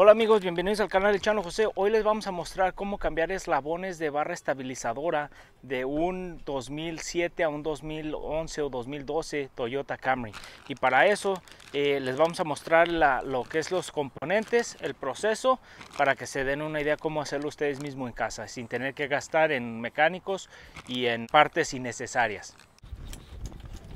Hola amigos, bienvenidos al canal de Chano José. Hoy les vamos a mostrar cómo cambiar eslabones de barra estabilizadora de un 2007 a un 2011 o 2012 Toyota Camry. Y para eso eh, les vamos a mostrar lo que es los componentes, el proceso, para que se den una idea cómo hacerlo ustedes mismos en casa, sin tener que gastar en mecánicos y en partes innecesarias.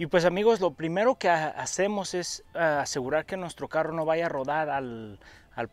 Y pues amigos, lo primero que hacemos es eh, asegurar que nuestro carro no vaya a rodar al,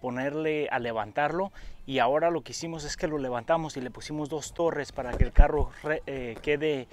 ponerle, a levantarlo. Y ahora lo que hicimos es que lo levantamos y le pusimos dos torres para que el carro eh, quede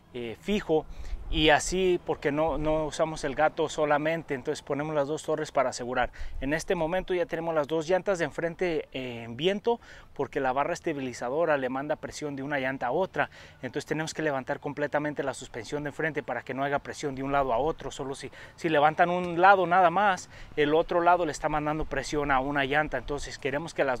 eh, fijo y así porque no, no, usamos el gato solamente entonces ponemos las dos torres para asegurar. En este momento ya tenemos las dos llantas de enfrente en viento porque la barra estabilizadora le manda presión de una llanta a otra. Entonces tenemos que levantar completamente la suspensión de enfrente para que no haga presión de un lado a otro solo si, si levantan un lado nada más el otro lado le está mandando presión a una llanta. Entonces queremos que las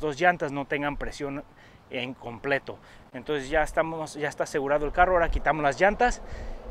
dos llantas no tengan presión en completo. Entonces ya, estamos, ya está asegurado el carro, ahora quitamos las llantas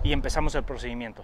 y empezamos el procedimiento.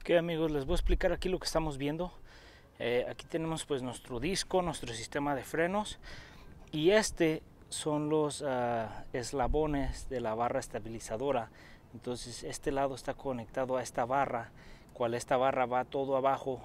Ok amigos, les voy a explicar aquí lo que estamos viendo. Eh, aquí tenemos pues nuestro disco, nuestro sistema de frenos y este son los ah, eslabones de la barra estabilizadora entonces este lado está conectado a esta barra, cual esta barra va todo abajo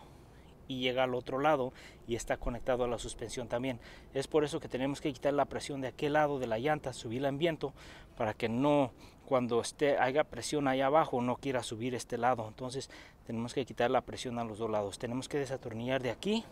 llega al otro lado y está conectado a la suspensión también. Es por eso que tenemos que quitar la presión de aquel lado de la llanta, subirla en viento para que no cuando esté haya presión allá abajo no quiera subir este lado. Entonces tenemos que quitar la presión a los dos lados. Tenemos que desatornillar de aquí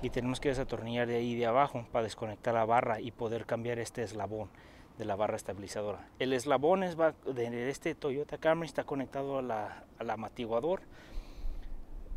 y tenemos que desatornillar de ahí de abajo para desconectar la barra y poder cambiar este eslabón de la barra estabilizadora. El eslabón es, de este Toyota Camry está conectado al amortiguador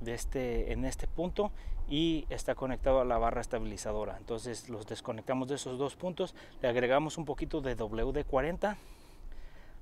de este, en este punto y está conectado a la barra estabilizadora. Entonces los desconectamos de esos dos puntos, le agregamos un poquito de WD-40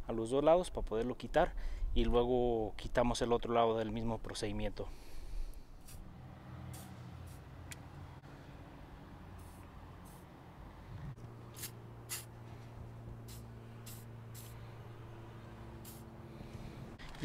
a los dos lados para poderlo quitar y luego quitamos el otro lado del mismo procedimiento.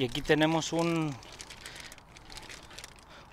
Aquí tenemos un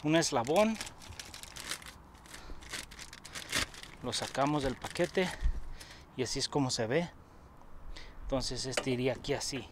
un eslabón. Lo sacamos del paquete y así es como se ve. Entonces este iría aquí así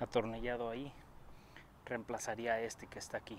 atornillado ahí. Reemplazaría este que está aquí.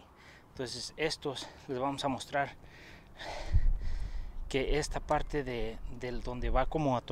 Entonces estos les vamos a mostrar que esta parte de del donde va como a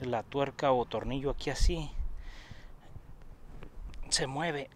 la tuerca o tornillo aquí así se mueve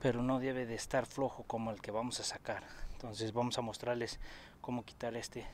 pero no debe de estar flojo como el que vamos a sacar. Entonces vamos a mostrarles cómo quitar este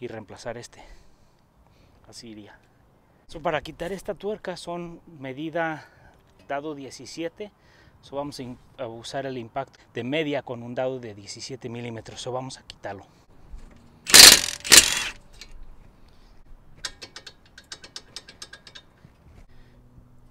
y reemplazar este. Así iría. Para quitar esta tuerca son medida dado 17 vamos a usar el impacto de media con un dado de 17 milímetros. Vamos a quitarlo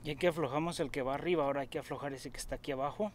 Y aquí aflojamos el que va arriba, ahora hay que aflojar ese que está aquí abajo.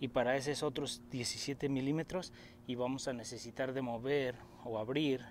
Y para ese es otros 17 milímetros y vamos a necesitar de mover o abrir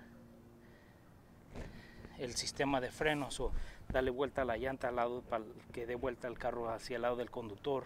el sistema de frenos o darle vuelta a la llanta al lado para que dé vuelta el carro hacia el lado del conductor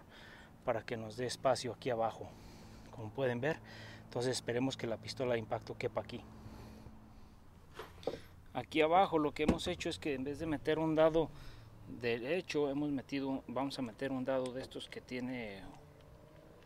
para que nos dé espacio aquí abajo como pueden ver entonces esperemos que la pistola de impacto quepa aquí aquí abajo lo que hemos hecho es que en vez de meter un dado derecho hemos metido vamos a meter un dado de estos que tiene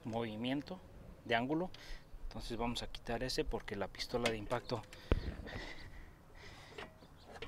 movimiento de ángulo. Entonces vamos a quitar ese porque la pistola de impacto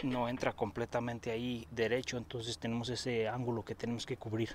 no entra completamente ahí derecho. Entonces tenemos ese ángulo que tenemos que cubrir.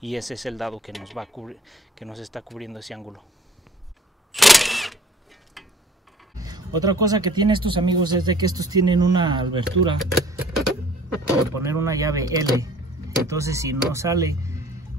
Y ese es el dado que nos va a cubrir que nos está cubriendo ese ángulo otra cosa que tiene estos amigos es de que estos tienen una abertura para poner una llave L. Entonces si no sale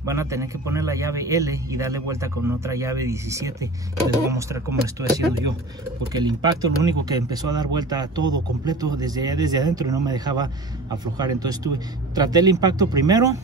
van a tener que poner la llave L y darle vuelta con otra llave 17 les voy a mostrar cómo lo estoy haciendo yo porque el impacto lo único que empezó a dar vuelta todo completo desde desde adentro y no me dejaba aflojar. Entonces tuve traté el impacto primero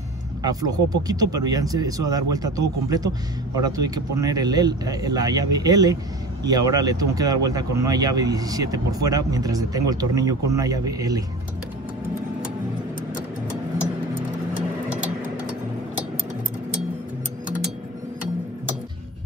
aflojó poquito pero ya empezó a dar vuelta todo completo. Ahora tuve que poner el, L, eh, la llave L y ahora le tengo que dar vuelta con una llave 17 por fuera mientras detengo el tornillo con una llave L.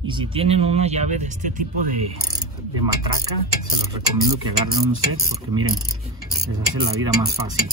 Y si tienen una llave de este tipo de, matraca se los recomiendo que agarren un set porque miren les hace la vida más fácil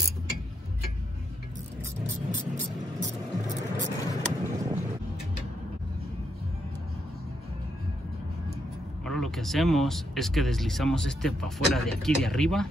lo que hacemos es que deslizamos este para afuera de aquí de arriba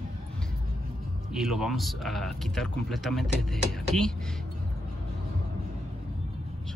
y lo vamos a quitar completamente de aquí.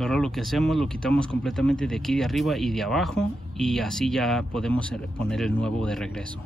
Ahora lo que hacemos lo quitamos completamente de aquí de arriba y de abajo y así ya podemos poner el nuevo de regreso.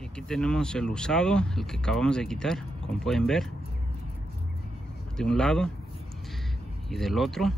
Y aquí tenemos el usado el que acabamos de quitar como pueden ver de un lado y del otro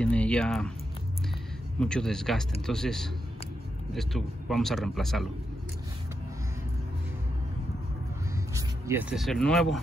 tiene ya mucho desgaste entonces esto vamos a reemplazarlo. Y este es el nuevo.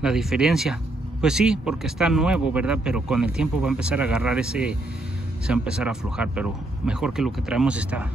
La diferencia pues sí porque está nuevo verdad pero con el tiempo va a empezar a agarrar ese se va a empezar a aflojar pero mejor que lo que traemos está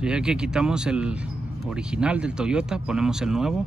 ya que quitamos el original del Toyota ponemos el nuevo.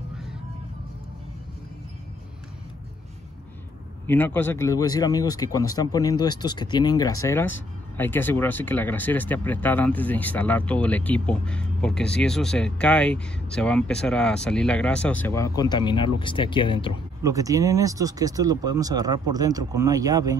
Y una cosa que les voy a decir amigos que cuando están poniendo estos que tienen graseras hay que asegurarse que la grasera esté apretada antes de instalar todo el equipo porque si eso se cae se va a empezar a salir la grasa o se va a contaminar lo que esté aquí adentro. Lo que tienen estos que esto lo podemos agarrar por dentro con una llave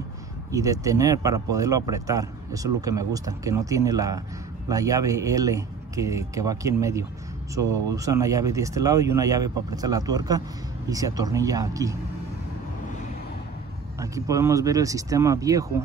y detener para poderlo apretar. Eso es lo que me gusta que no tiene la, la llave L que, va aquí en medio. So, usa una llave de este lado y una llave para apretar la tuerca y se atornilla aquí. Aquí podemos ver el sistema viejo,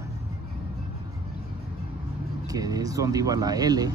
que es donde iba la L,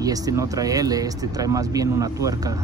y este no trae L, este trae más bien una tuerca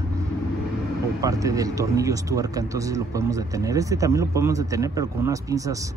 o parte del tornillo es tuerca, entonces lo podemos detener. Este también lo podemos detener, pero con unas pinzas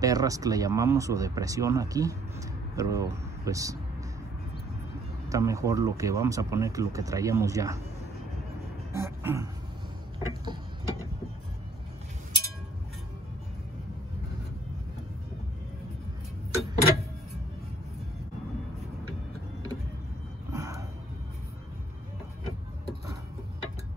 perras que le llamamos o de presión aquí, pero pues está mejor lo que vamos a poner que lo que traíamos ya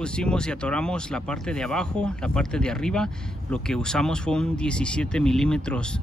pusimos y atoramos la parte de abajo, la parte de arriba. Lo que usamos fue un 17 milímetros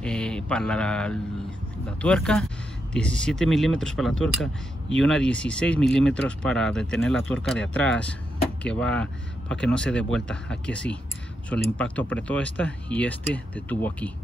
eh, para la, tuerca, 17 milímetros para la tuerca y una 16 milímetros para detener la tuerca de atrás que va para que no se dé vuelta aquí así. So, el impacto apretó esta y este detuvo aquí.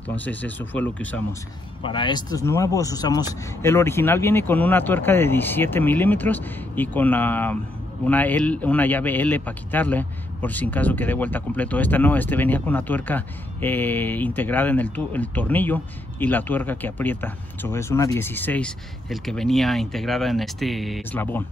Entonces eso fue lo que usamos. Para estos nuevos usamos, el original viene con una tuerca de 17 milímetros y con la una, una llave L para quitarle por si en caso que dé vuelta completo esta. No este venía con la tuerca eh, integrada en el, el, tornillo y la tuerca que aprieta. Eso es una 16 el que venía integrada en este eslabón.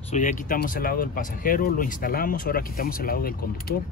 So ya quitamos el lado del pasajero lo instalamos ahora quitamos el lado del conductor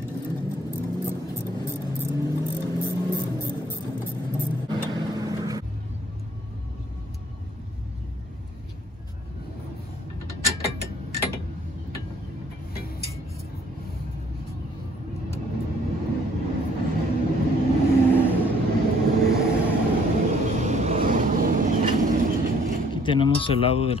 tenemos el lado del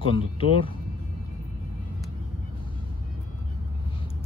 conductor.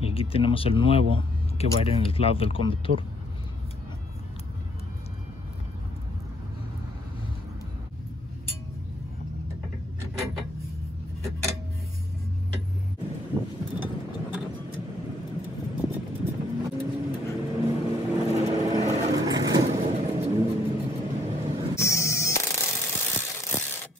Y aquí tenemos el nuevo que va a ir en el lado del conductor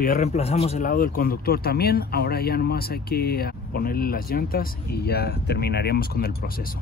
ya reemplazamos el lado del conductor también. Ahora ya nomás hay que ponerle las llantas y ya terminaríamos con el proceso.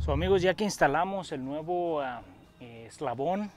So, amigos, ya que instalamos el nuevo uh, eslabón,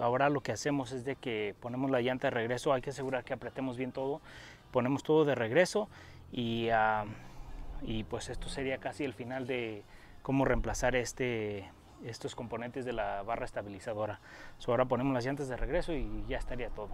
ahora lo que hacemos es de que ponemos la llanta de regreso. Hay que asegurar que apretemos bien todo. Ponemos todo de regreso y, uh, y pues esto sería casi el final de cómo reemplazar este estos componentes de la barra estabilizadora. So, ahora ponemos las llantas de regreso y ya estaría todo.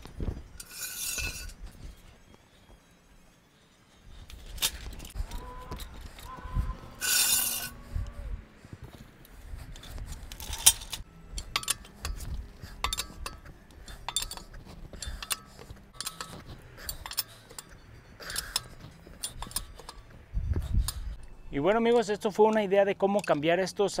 Bueno amigos, esto fue una idea de cómo cambiar estos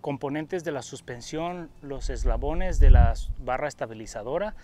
componentes de la suspensión, los eslabones de la barra estabilizadora.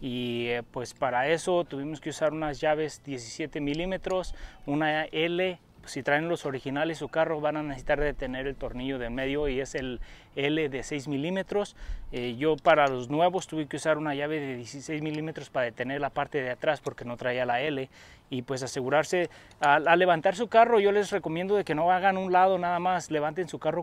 Y eh, pues para eso tuvimos que usar unas llaves 17 milímetros, una L si traen los originales su carro van a necesitar de tener el tornillo de medio y es el L de 6 milímetros. Eh, yo para los nuevos tuve que usar una llave de 16 milímetros para detener la parte de atrás porque no traía la L y pues asegurarse al, levantar su carro yo les recomiendo de que no hagan un lado nada más, levanten su carro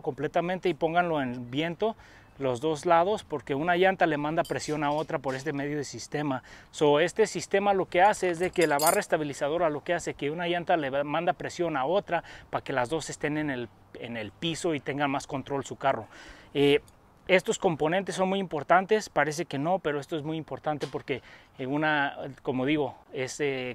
completamente y pónganlo en viento los dos lados porque una llanta le manda presión a otra por este medio de sistema. So, este sistema lo que hace es de que la barra estabilizadora lo que hace que una llanta le manda presión a otra para que las dos estén en el, en el piso y tengan más control su carro. Eh, estos componentes son muy importantes, parece que no, pero esto es muy importante porque en una, como digo, es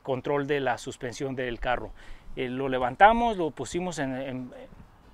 control de la suspensión del carro. Eh, lo levantamos, lo pusimos en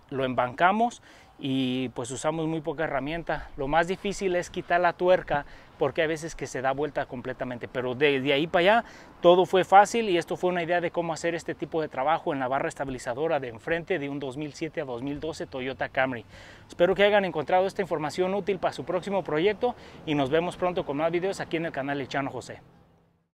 lo embancamos y pues usamos muy poca herramienta. Lo más difícil es quitar la tuerca porque hay veces que se da vuelta completamente, pero de, ahí para allá todo fue fácil y esto fue una idea de cómo hacer este tipo de trabajo en la barra estabilizadora de enfrente de un 2007 a 2012 Toyota Camry. Espero que hayan encontrado esta información útil para su próximo proyecto y nos vemos pronto con más videos aquí en el canal de Chano José.